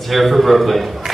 Let's for Brooklyn. Our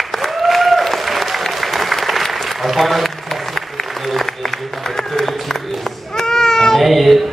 final contestant for number 32, is Anais.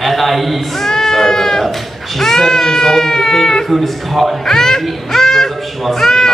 Anais. Sorry about that. She's seven years old and her favorite food is cotton candy, and she grows up, she wants to be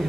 Let's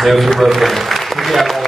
hear it for Brooklyn.